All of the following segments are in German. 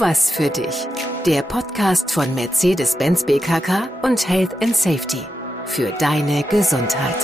was für dich. Der Podcast von Mercedes-Benz BKK und Health and Safety. Für deine Gesundheit.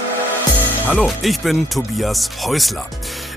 Hallo, ich bin Tobias Häusler.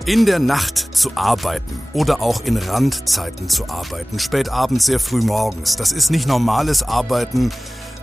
In der Nacht zu arbeiten oder auch in Randzeiten zu arbeiten, spät abends, sehr früh morgens, das ist nicht normales Arbeiten,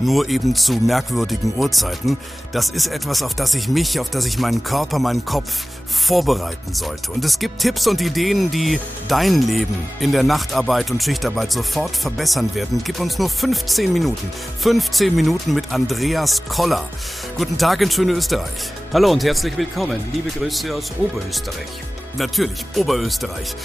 nur eben zu merkwürdigen Uhrzeiten. Das ist etwas, auf das ich mich, auf das ich meinen Körper, meinen Kopf vorbereiten sollte. Und es gibt Tipps und Ideen, die dein Leben in der Nachtarbeit und Schichtarbeit sofort verbessern werden. Gib uns nur 15 Minuten. 15 Minuten mit Andreas Koller. Guten Tag in schöne Österreich. Hallo und herzlich willkommen. Liebe Grüße aus Oberösterreich. Natürlich, Oberösterreich.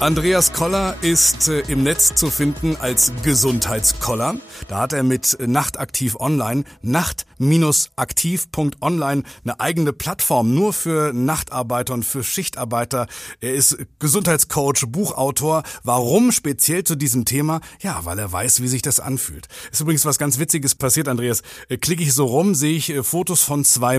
Andreas Koller ist äh, im Netz zu finden als Gesundheitskoller. Da hat er mit Nachtaktiv Online, nacht-aktiv.online, eine eigene Plattform nur für Nachtarbeiter und für Schichtarbeiter. Er ist Gesundheitscoach, Buchautor. Warum speziell zu diesem Thema? Ja, weil er weiß, wie sich das anfühlt. Ist übrigens was ganz Witziges passiert, Andreas. Äh, klicke ich so rum, sehe ich äh, Fotos von zwei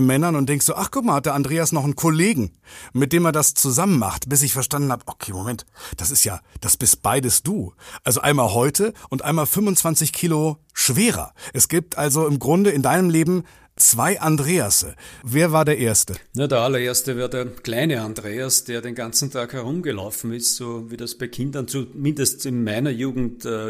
Männern und denk so, ach guck mal, hat der Andreas noch einen Kollegen, mit dem er das zusammen macht, bis ich verstanden habe, okay, Moment, das ist ja, das bist beides du. Also einmal heute und einmal 25 Kilo schwerer. Es gibt also im Grunde in deinem Leben zwei Andreasse. Wer war der Erste? Na, der allererste war der kleine Andreas, der den ganzen Tag herumgelaufen ist, so wie das bei Kindern zumindest in meiner Jugend äh,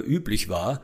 üblich war.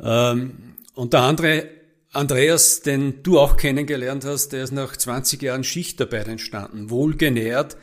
Ähm, und der andere Andreas, den du auch kennengelernt hast, der ist nach 20 Jahren Schichtarbeit entstanden, wohlgenährt,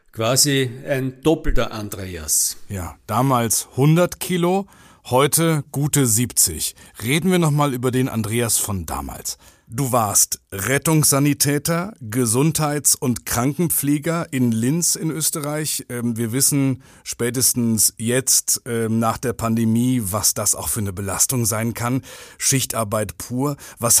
Quasi ein doppelter Andreas. Ja, damals 100 Kilo, heute gute 70. Reden wir nochmal über den Andreas von damals. Du warst Rettungssanitäter, Gesundheits- und Krankenpfleger in Linz in Österreich. Ähm, wir wissen spätestens jetzt ähm, nach der Pandemie, was das auch für eine Belastung sein kann. Schichtarbeit pur. Was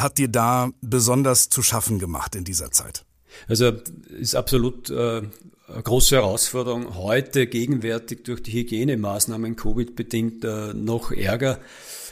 hat dir da besonders zu schaffen gemacht in dieser Zeit? Also ist absolut äh, große Herausforderung. Heute gegenwärtig durch die Hygienemaßnahmen Covid-bedingt äh, noch ärger.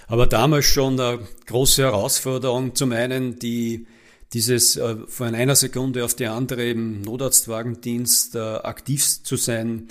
Aber damals schon eine große Herausforderung. Zum einen die dieses äh, von einer Sekunde auf die andere im Notarztwagendienst äh, aktiv zu sein,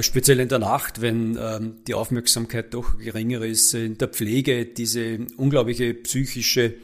speziell in der Nacht, wenn ähm, die Aufmerksamkeit doch geringer ist, in der Pflege diese unglaubliche psychische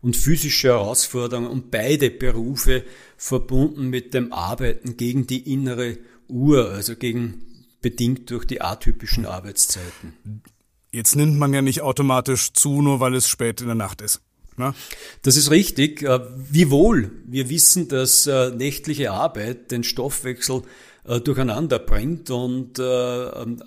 und physische Herausforderungen und beide Berufe verbunden mit dem Arbeiten gegen die innere Uhr, also gegen bedingt durch die atypischen Arbeitszeiten. Jetzt nimmt man ja nicht automatisch zu, nur weil es spät in der Nacht ist. Na? Das ist richtig. Äh, wiewohl wir wissen, dass äh, nächtliche Arbeit den Stoffwechsel äh, durcheinander bringt und ähm,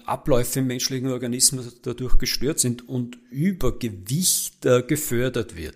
Abläufe im menschlichen Organismus dadurch gestört sind und Übergewicht gefördert wird.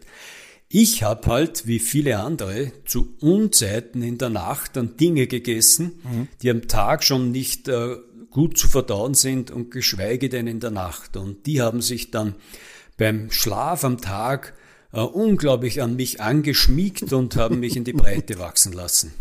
Ich habe halt, wie viele andere, zu Unzeiten in der Nacht dann Dinge gegessen, mhm. die am Tag schon nicht äh, gut zu verdauen sind und geschweige denn in der Nacht. Und die haben sich dann beim Schlaf am Tag äh, unglaublich an mich angeschmiegt und haben mich in die Breite wachsen lassen.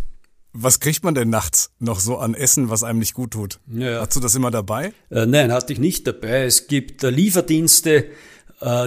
Was kriegt man denn nachts noch so an Essen, was einem nicht gut tut? Ja. Hast du das immer dabei? Äh, nein, hatte ich nicht dabei. Es gibt äh, Lieferdienste,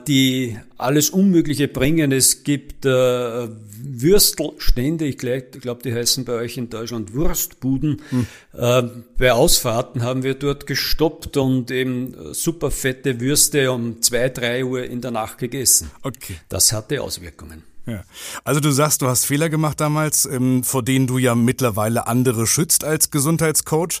die alles Unmögliche bringen. Es gibt äh, Würstelstände, ich glaube, die heißen bei euch in Deutschland Wurstbuden. Hm. Äh, bei Ausfahrten haben wir dort gestoppt und eben super fette Würste um zwei, drei Uhr in der Nacht gegessen. Okay. Das hatte Auswirkungen. Ja. Also du sagst, du hast Fehler gemacht damals, ähm, vor denen du ja mittlerweile andere schützt als Gesundheitscoach.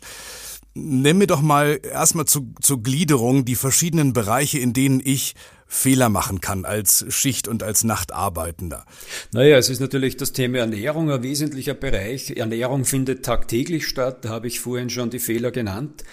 Nenn mir doch mal erstmal zu, zur Gliederung die verschiedenen Bereiche, in denen ich Fehler machen kann als Schicht- und als Nachtarbeitender? Naja, es ist natürlich das Thema Ernährung ein wesentlicher Bereich. Ernährung findet tagtäglich statt, da habe ich vorhin schon die Fehler genannt.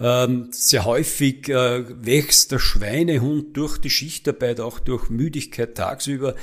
Ähm, sehr häufig äh, wächst der Schweinehund durch die Schichtarbeit, auch durch Müdigkeit tagsüber.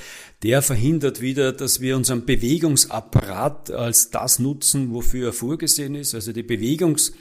Der verhindert wieder, dass wir unseren Bewegungsapparat als das nutzen, wofür er vorgesehen ist. Also die Bewegungsleistung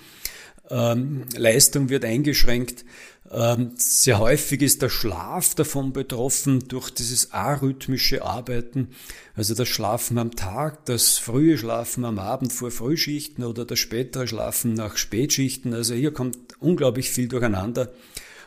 ähm, wird eingeschränkt. Ähm, sehr häufig ist der Schlaf davon betroffen durch dieses arrhythmische Arbeiten, also das Schlafen am Tag, das frühe Schlafen am Abend vor Frühschichten oder das spätere Schlafen nach Spätschichten. Also hier kommt unglaublich viel durcheinander.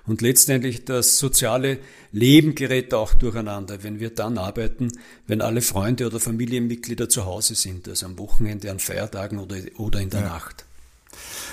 Und letztendlich das soziale Leben gerät auch durcheinander, wenn wir dann arbeiten, wenn alle Freunde oder Familienmitglieder zu Hause sind, also am Wochenende, an Feiertagen oder, oder in der ja. Nacht.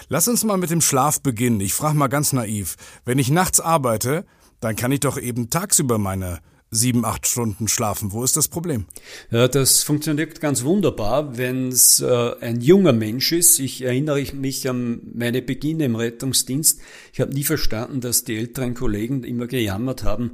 Lass uns mal mit dem Schlaf beginnen. Ich frage mal ganz naiv. Wenn ich nachts arbeite, dann kann ich doch eben tagsüber meine sieben, acht Stunden schlafen. Wo ist das Problem? Ja, das funktioniert ganz wunderbar, wenn es äh, ein junger Mensch ist. Ich erinnere mich an meine Beginne im Rettungsdienst. Ich habe nie verstanden, dass die älteren Kollegen immer gejammert haben,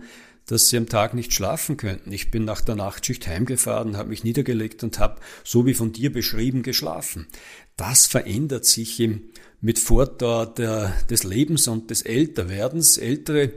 dass sie am Tag nicht schlafen könnten. Ich bin nach der Nachtschicht heimgefahren, habe mich niedergelegt und habe, so wie von dir beschrieben, geschlafen. Das verändert sich im, mit Fortdauer der, des Lebens und des Älterwerdens. Ältere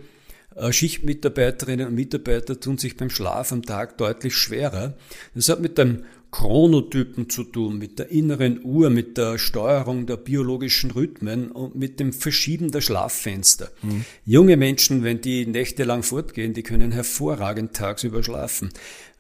äh, Schichtmitarbeiterinnen und Mitarbeiter tun sich beim Schlaf am Tag deutlich schwerer. Das hat mit dem Chronotypen zu tun, mit der inneren Uhr, mit der Steuerung der biologischen Rhythmen und mit dem Verschieben der Schlaffenster. Mhm. Junge Menschen, wenn die nächtelang fortgehen, die können hervorragend tagsüber schlafen.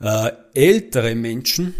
Äh, ältere Menschen,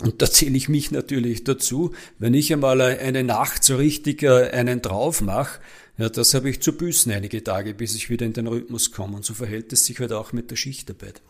und da zähle ich mich natürlich dazu, wenn ich einmal eine Nacht so richtig äh, einen drauf mache, ja, das habe ich zu büßen einige Tage, bis ich wieder in den Rhythmus komme. Und so verhält es sich halt auch mit der Schichtarbeit.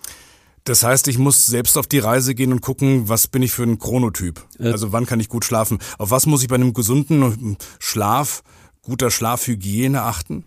Das heißt, ich muss selbst auf die Reise gehen und gucken, was bin ich für ein Chronotyp? Also wann kann ich gut schlafen? Auf was muss ich bei einem gesunden Schlaf, guter Schlafhygiene achten?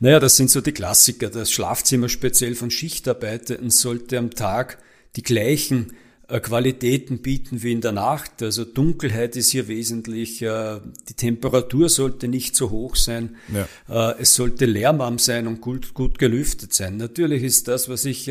Naja, das sind so die Klassiker. Das Schlafzimmer speziell von Schichtarbeitenden sollte am Tag die gleichen äh, Qualitäten bieten wie in der Nacht. Also Dunkelheit ist hier wesentlich. Äh, die Temperatur sollte nicht so hoch sein. Ja. Äh, es sollte lärmarm sein und gut, gut gelüftet sein. Natürlich ist das, was ich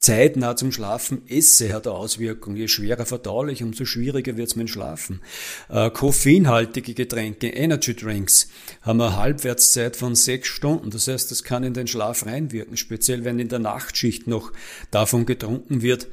zeitnah zum Schlafen esse, hat eine Auswirkung. Je schwerer verdaulich, umso schwieriger wird es mit dem Schlafen. Äh, koffeinhaltige Getränke, Energy Drinks, haben eine Halbwertszeit von sechs Stunden. Das heißt, das kann in den Schlaf reinwirken, speziell wenn in der Nachtschicht noch davon getrunken wird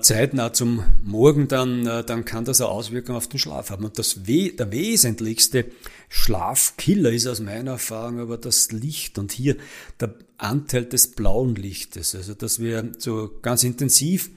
zeitnah zum Morgen, dann, äh, dann kann das eine Auswirkung auf den Schlaf haben. Und das We der wesentlichste Schlafkiller ist aus meiner Erfahrung aber das Licht und hier der Anteil des blauen Lichtes. Also dass wir so ganz intensiv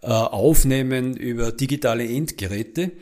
äh, aufnehmen über digitale Endgeräte.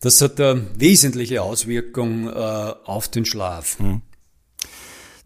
Das hat eine wesentliche Auswirkung äh, auf den Schlaf. Hm.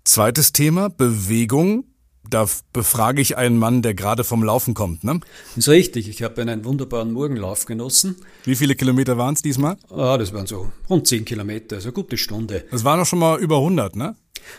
Zweites Thema, Bewegung da befrage ich einen Mann, der gerade vom Laufen kommt, ne? Das ist richtig. Ich habe einen wunderbaren Morgenlauf genossen. Wie viele Kilometer waren es diesmal? Ah, das waren so rund 10 Kilometer, also eine gute Stunde. Das waren doch schon mal über 100, ne?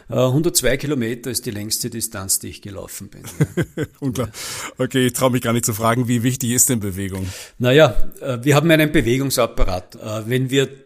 102 äh, Kilometer ist die längste Distanz, die ich gelaufen bin. Unklar. Okay, ich traue mich gar nicht zu fragen, wie wichtig ist denn Bewegung? Naja, äh, wir haben einen Bewegungsapparat. Äh, wenn wir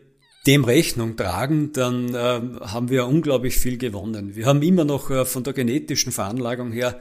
dem Rechnung tragen, dann äh, haben wir unglaublich viel gewonnen. Wir haben immer noch äh, von der genetischen Veranlagung her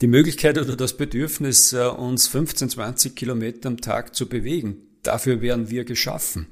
die Möglichkeit oder das Bedürfnis, äh, uns 15, 20 Kilometer am Tag zu bewegen. Dafür wären wir geschaffen.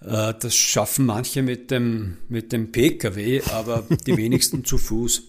Äh, das schaffen manche mit dem, mit dem Pkw, aber die wenigsten zu Fuß.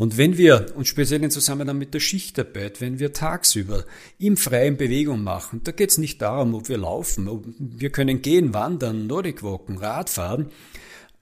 Und wenn wir, und speziell in Zusammenhang mit der Schichtarbeit, wenn wir tagsüber im freien Bewegung machen, da geht es nicht darum, ob wir laufen, ob wir können gehen, wandern, Nordic walken, Radfahren,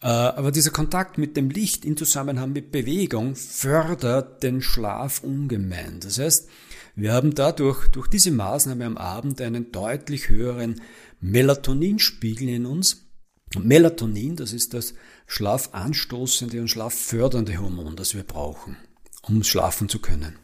äh, aber dieser Kontakt mit dem Licht in Zusammenhang mit Bewegung fördert den Schlaf ungemein. Das heißt, wir haben dadurch, durch diese Maßnahme am Abend einen deutlich höheren Melatoninspiegel in uns. Melatonin, das ist das schlafanstoßende und schlaffördernde Hormon, das wir brauchen, um schlafen zu können.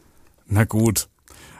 Na gut.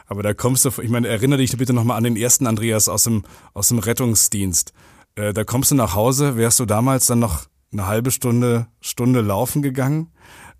Aber da kommst du, ich meine, erinnere dich bitte nochmal an den ersten Andreas aus dem, aus dem Rettungsdienst. Äh, da kommst du nach Hause, wärst du damals dann noch eine halbe Stunde, Stunde laufen gegangen?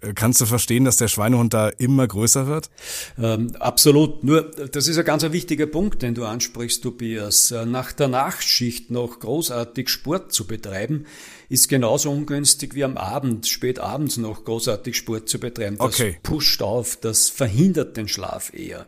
Äh, kannst du verstehen, dass der Schweinehund da immer größer wird? Ähm, absolut. Nur, das ist ein ganz wichtiger Punkt, den du ansprichst, Tobias. Äh, nach der Nachtschicht noch großartig Sport zu betreiben, ist genauso ungünstig wie am Abend, spät abends noch großartig Sport zu betreiben. Das okay. pusht auf, das verhindert den Schlaf eher.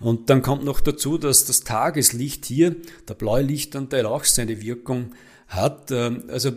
Und dann kommt noch dazu, dass das Tageslicht hier, der blaue Lichtanteil auch seine Wirkung hat. Ähm, also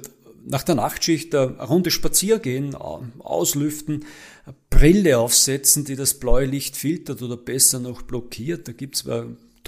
nach der Nachtschicht eine Runde spazieren auslüften, Brille aufsetzen, die das blaue Licht filtert oder besser noch blockiert. Da gibt's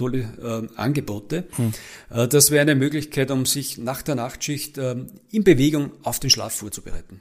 tolle äh, Angebote. Hm. Äh, das wäre eine Möglichkeit, um sich nach der Nachtschicht äh, in Bewegung auf den Schlaf vorzubereiten.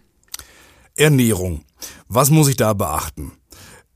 Ernährung. Was muss ich da beachten?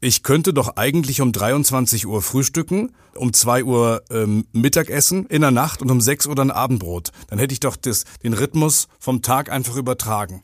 Ich könnte doch eigentlich um 23 Uhr frühstücken, um 2 Uhr ähm, Mittagessen in der Nacht und um 6 Uhr dann Abendbrot. Dann hätte ich doch das, den Rhythmus vom Tag einfach übertragen.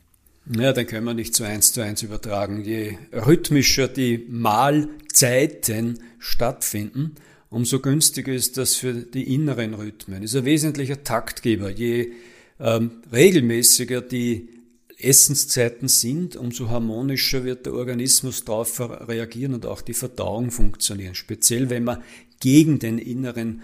Ja, den können wir nicht so eins zu eins übertragen. Je rhythmischer die Mahlzeiten stattfinden, umso günstiger ist das für die inneren Rhythmen. Ist ein wesentlicher Taktgeber. Je ähm, regelmäßiger die Essenszeiten sind, umso harmonischer wird der Organismus darauf reagieren und auch die Verdauung funktionieren. Speziell wenn wir gegen den inneren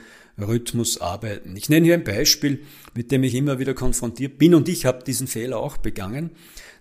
Rhythmus arbeiten. Ich nenne hier ein Beispiel, mit dem ich immer wieder konfrontiert bin und ich habe diesen Fehler auch begangen,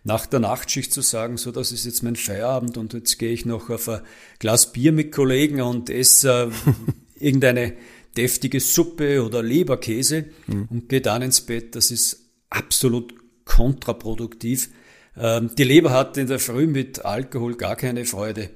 nach der Nachtschicht zu sagen, so das ist jetzt mein Feierabend und jetzt gehe ich noch auf ein Glas Bier mit Kollegen und esse äh, irgendeine deftige Suppe oder Leberkäse mhm. und gehe dann ins Bett. Das ist absolut kontraproduktiv. Ähm, die Leber hat in der Früh mit Alkohol gar keine Freude.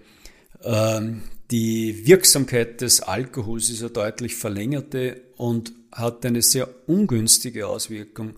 Ähm, die Wirksamkeit des Alkohols ist eine deutlich verlängerte und hat eine sehr ungünstige Auswirkung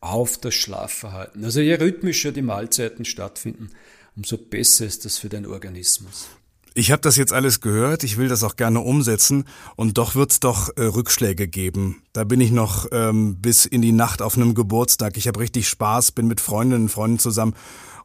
auf das Schlafverhalten. Also je rhythmischer die Mahlzeiten stattfinden, umso besser ist das für den Organismus. Ich habe das jetzt alles gehört, ich will das auch gerne umsetzen und doch wird's doch äh, Rückschläge geben. Da bin ich noch ähm, bis in die Nacht auf einem Geburtstag. Ich habe richtig Spaß, bin mit Freundinnen und Freunden zusammen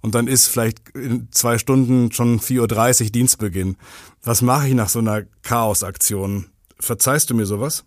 und dann ist vielleicht in zwei Stunden schon 4.30 Uhr Dienstbeginn. Was mache ich nach so einer Chaosaktion? Verzeihst du mir sowas?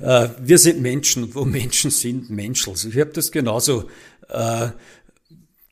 Äh, wir sind Menschen, wo Menschen sind Menschels. Ich habe das genauso äh,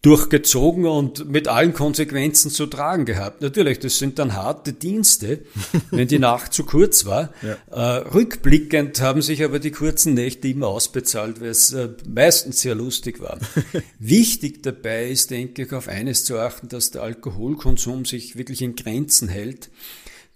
durchgezogen und mit allen Konsequenzen zu tragen gehabt. Natürlich, das sind dann harte Dienste, wenn die Nacht zu kurz war. Ja. Äh, rückblickend haben sich aber die kurzen Nächte immer ausbezahlt, weil es äh, meistens sehr lustig war. Wichtig dabei ist, denke ich, auf eines zu achten, dass der Alkoholkonsum sich wirklich in Grenzen hält.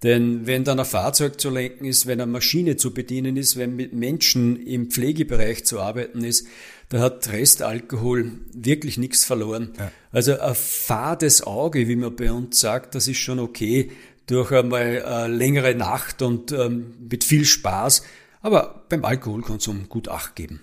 Denn wenn dann ein Fahrzeug zu lenken ist, wenn eine Maschine zu bedienen ist, wenn mit Menschen im Pflegebereich zu arbeiten ist, da hat Restalkohol wirklich nichts verloren. Ja. Also ein fades Auge, wie man bei uns sagt, das ist schon okay durch einmal eine längere Nacht und ähm, mit viel Spaß, aber beim Alkoholkonsum gut Acht geben.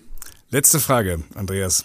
Letzte Frage, Andreas.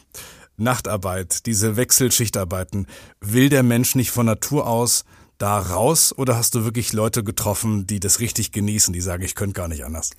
Nachtarbeit, diese Wechselschichtarbeiten, will der Mensch nicht von Natur aus da raus oder hast du wirklich Leute getroffen, die das richtig genießen, die sagen, ich könnte gar nicht anders?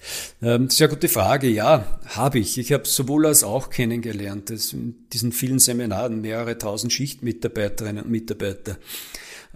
Ähm, sehr gute Frage. Ja, habe ich. Ich habe sowohl als auch kennengelernt. Das in diesen vielen Seminaren mehrere tausend Schichtmitarbeiterinnen und Mitarbeiter.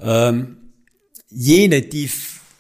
Ähm, jene, die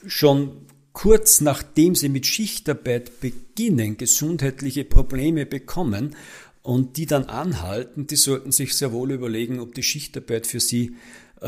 schon kurz nachdem sie mit Schichtarbeit beginnen, gesundheitliche Probleme bekommen und die dann anhalten, die sollten sich sehr wohl überlegen, ob die Schichtarbeit für sie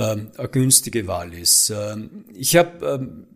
eine günstige Wahl ist. Ähm, ich habe ähm,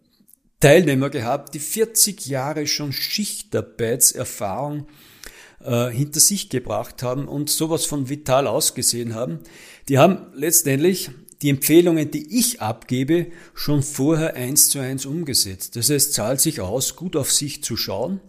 Teilnehmer gehabt, die 40 Jahre schon Schichtarbeitserfahrung äh, hinter sich gebracht haben und sowas von vital ausgesehen haben. Die haben letztendlich die Empfehlungen, die ich abgebe, schon vorher eins zu eins umgesetzt. Das heißt, es zahlt sich aus, gut auf sich zu schauen.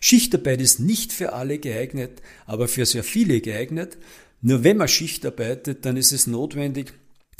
Schichtarbeit ist nicht für alle geeignet, aber für sehr viele geeignet. Nur wenn man Schicht arbeitet, dann ist es notwendig,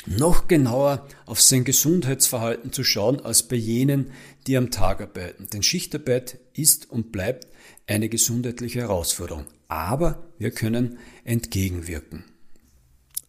noch genauer auf sein Gesundheitsverhalten zu schauen als bei jenen, die am Tag arbeiten. Denn Schichtarbeit ist und bleibt eine gesundheitliche Herausforderung. Aber wir können entgegenwirken.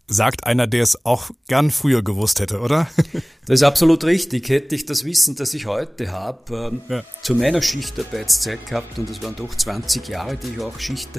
Sagt einer, der es auch gern früher gewusst hätte, oder? Das ist absolut richtig. Hätte ich das Wissen, das ich heute habe, ähm, ja. zu meiner Schichtarbeitszeit gehabt, und das waren doch 20 Jahre, die ich auch Schicht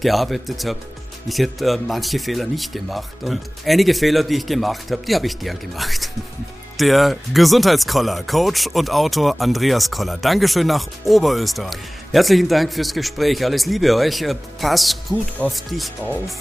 gearbeitet habe, ich hätte äh, manche Fehler nicht gemacht. Und ja. einige Fehler, die ich gemacht habe, die habe ich gern gemacht. Der Gesundheitskoller, Coach und Autor Andreas Koller. Dankeschön nach Oberösterreich. Herzlichen Dank fürs Gespräch. Alles Liebe euch. Äh, pass gut auf dich auf.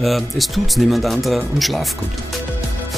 Äh, es tut's niemand anderer und schlaf gut.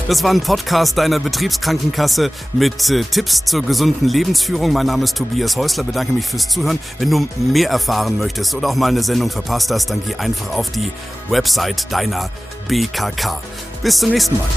Das war ein Podcast deiner Betriebskrankenkasse mit äh, Tipps zur gesunden Lebensführung. Mein Name ist Tobias Häusler. Bedanke mich fürs Zuhören. Wenn du mehr erfahren möchtest oder auch mal eine Sendung verpasst hast, dann geh einfach auf die Website deiner BKK. Bis zum nächsten Mal.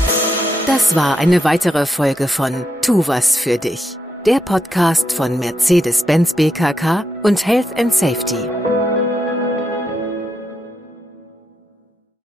Das war eine weitere Folge von Tu was für dich. Der Podcast von Mercedes-Benz BKK und Health and Safety.